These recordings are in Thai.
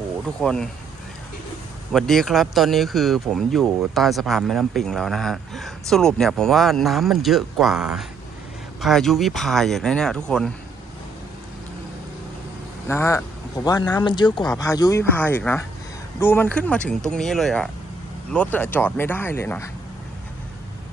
อ้ทุกคนสวัสดีครับ ตอนนี้คือผมอยู่ใต้สะพานแม่น้ำปิงแล้วนะฮะ สรุปเนี่ยผมว่าน้ำมันเยอะกว่า พายุวิภาอย่างนี้เนี่ยทุกคน นะฮะ ผมว่าน้ำมันเยอะกว่าพายุวิภาอีกนะ ดูมันขึ้นมาถึงตรงนี้เลยอะรถจอดไม่ได้เลยนะ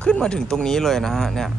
ขึ้นมาถึงตรงนี้เลยนะฮะเนี่ย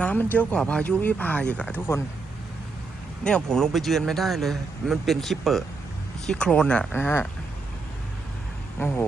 น้ำมันเยอะกว่าพายุวิภาอีกอะทุกคน เนี่ยผมลงไปยืนไม่ได้เลย มันเป็นขี้เปิดขี้โคลนอะนะฮะ โอ้โห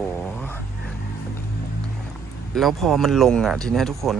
แล้วพอมันลงอะทีนี้ทุกคน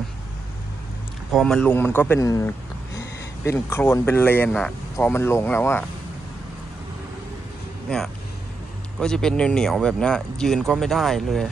พอมันลงมันก็เป็น เป็นโคลนเป็นเลนอะพอมันลงแล้วอะเนี่ย ก็จะเป็นเหนียวๆแบบนี้ยยืนก็ไม่ได้เลย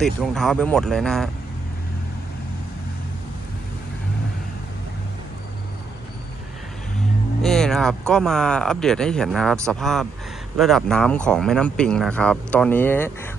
ติดรองเท้าไปหมดเลยนะฮะ นะครับ ก็มาอัปเดตให้เห็นนะครับ สภาพระดับน้ำของแม่น้ำปิงนะครับ ตอนนี้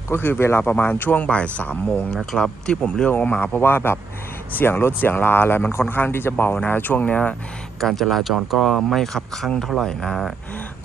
ก็คือเวลาประมาณช่วงบ่ายสามโมงนะครับ ที่ผมเลือกออกมาเพราะว่าแบบเสียงรถเสียงลาอะไรมันค่อนข้างที่จะเบานะ ช่วงเนี้ยการจราจรก็ไม่ขับข้างเท่าไหร่นะฮะ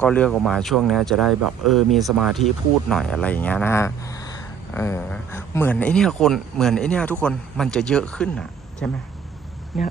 ก็เลือกออกมาช่วงเนี้ยจะได้แบบเออมีสมาธิพูดหน่อยอะไรอย่างเงี้ยนะฮะเออเหมือนไอเนี้ยคนเหมือนไอเนี้ยทุกคนมันจะเยอะขึ้นอะ ใช่ไหมเนี่ย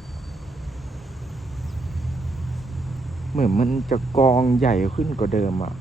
เหมือนมันจะกองใหญ่ขึ้นกว่าเดิมอะ่ะ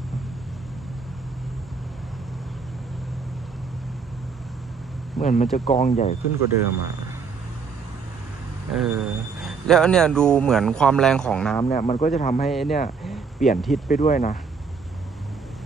เหมือนมันจะกองใหญ่ขึ้นกว่าเดิมอะ่ะ เออ แล้วเนี่ยดูเหมือนความแรงของน้ำเนี่ย มันก็จะทำให้เนี่ย เปลี่ยนทิศไปด้วยนะ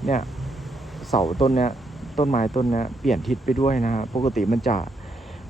เนี่ย เสาต้นเนี้ย ต้นไม้ต้นเนี้ยเปลี่ยนทิศไปด้วยนะฮะ ปกติมันจะ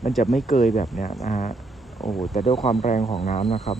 มันจะไม่เกยแบบเนี้ยนะฮะ โอ้โห แต่ด้วยความแรงของน้ำนะครับ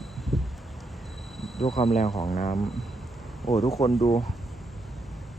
ด้วยความแรงของน้ำโอ้ทุกคนดู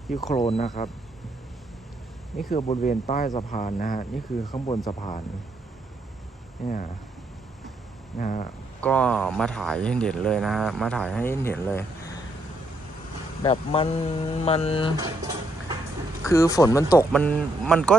ที่โคลนนะครับ นี่คือบริเวณใต้สะพานนะฮะนี่คือข้างบนสะพานเนี่ยนะฮะก็มาถ่ายให้เห็นเลยนะฮะมาถ่ายให้เห็นเลย แบบมันมันคือฝนมันตกมันมันก็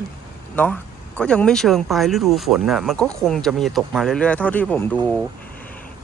เนาะก็ยังไม่เชิงปลายฤดูฝนน่ะ มันก็คงจะมีตกมาเรื่อยๆ เท่าที่ผมดู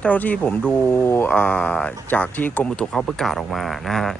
เท่าที่ผมดูจากที่กรมอุตุเขาประกาศออกมานะฮะ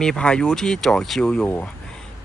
มีพายุที่จ่อคิวอยู่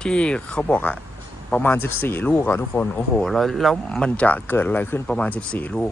ที่เขาบอกอะประมาณ 14 ลูกอะทุกคนโอ้โหแล้วแล้วมันจะเกิดอะไรขึ้นประมาณ 14 ลูก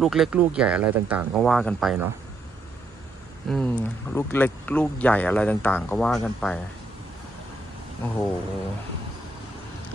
ลูกเล็กลูกใหญ่อะไรต่างๆ ก็ว่ากันไปเนาะอืมลูกเล็กลูกใหญ่อะไรต่างๆ ก็ว่ากันไปโอ้โห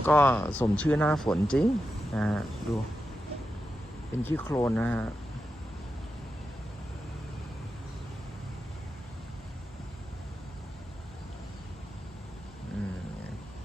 ก็สมชื่อหน้าฝนจริงนะฮะดู เป็นขี้โคลนนะฮะ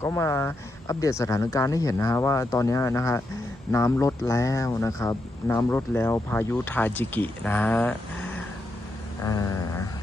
ก็มาอัปเดตสถานการณ์ให้เห็นนะฮะว่าตอนนี้นะฮะน้ำลดแล้วนะครับ น้ำลดแล้วพายุทาจิกินะฮะ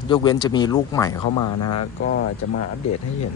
ยกเว้นจะมีลูกใหม่เข้ามานะฮะก็จะมาอัปเดตให้เห็น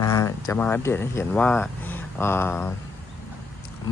นะฮะจะมาอัปเดตให้เห็นว่าเออ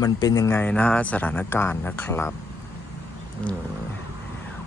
มันเป็นยังไงนะฮะสถานการณ์นะครับ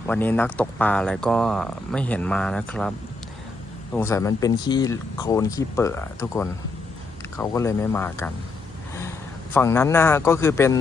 วันนี้นักตกปลาอะไรก็ไม่เห็นมานะครับ สงสัยมันเป็นขี้โคลนขี้เปื่อทุกคน เขาก็เลยไม่มากัน ฝั่งนั้นนะฮะก็คือเป็น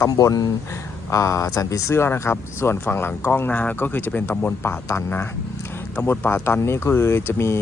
ตำบลสันปีเสื้อนะครับ ส่วนฝั่งหลังกล้องนะฮะก็คือจะเป็นตำบลป่าตันนะตำบลป่าตันนี่คือจะมี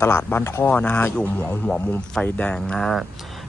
ตลาดบ้านท่อนะฮะอยู่หัวหัวมุมไฟแดงนะฮะ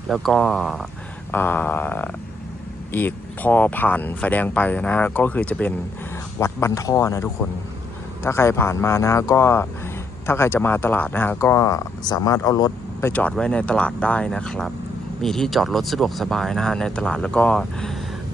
แล้วก็ออีกพอผ่านไฟแดงไปนะฮะก็คือจะเป็นวัดบ้านท่อนะทุกคน ถ้าใครผ่านมานะฮะก็ถ้าใครจะมาตลาดนะฮะก็สามารถเอารถ ไปจอดไว้ในตลาดได้นะครับ มีที่จอดรถสะดวกสบายนะฮะในตลาดแล้วก็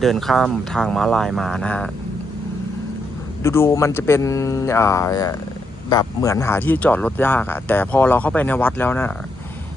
เดินข้ามทางม้าลายมานะฮะดูดูมันจะเป็นแบบเหมือนหาที่จอดรถยากอะแต่พอเราเข้าไปในวัดแล้วนะ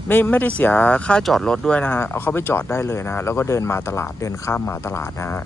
ไม่ไม่ได้เสียค่าจอดรถด้วยนะฮะเอาเข้าไปจอดได้เลยนะแล้วก็เดินมาตลาดเดินข้ามมาตลาดนะฮะ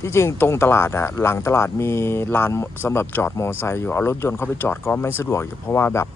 ที่จริงตรงตลาดอะหลังตลาดมีลานสำหรับจอดมอเตอร์ไซค์อยู่เอารถยนต์เข้าไปจอดก็ไม่สะดวกอยู่เพราะว่าแบบ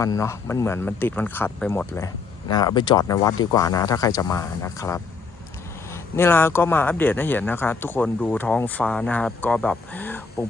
มันเนาะมันเหมือนมันติดมันขัดไปหมดเลยนะเอาไปจอดในวัดดีกว่านะ ถ้าใครจะมานะครับนี่ละก็มาอัปเดตให้เห็นนะครับ ทุกคนดูท้องฟ้านะครับ ก็แบบ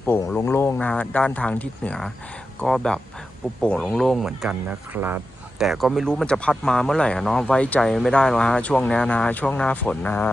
โปร่งๆโล่งๆนะฮะด้านทางทิศเหนือ ก็แบบโปร่งๆโล่งๆเหมือนกันนะครับ แต่ก็ไม่รู้มันจะพัดมาเมื่อไหร่เนาะไว้ใจไม่ได้หรอกฮะช่วงนี้นะฮะช่วงหน้าฝนนะฮะ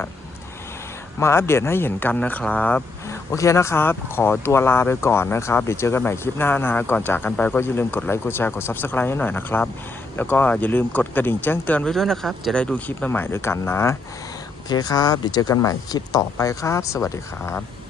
มาอัปเดตให้เห็นกันนะครับ โอเคนะครับ ขอตัวลาไปก่อนนะครับ เดี๋ยวเจอกันใหม่คลิปหน้านะฮะก่อนจากกันไปก็อย่าลืมกดไลค์กดแชร์กด subscribe ให้หน่อยนะครับ แล้วก็อย่าลืมกดกระดิ่งแจ้งเตือนไว้ด้วยนะครับ จะได้ดูคลิปใหม่ๆด้วยกันนะ โอเคครับ เดี๋ยวเจอกันใหม่คลิปต่อไปครับ สวัสดีครับ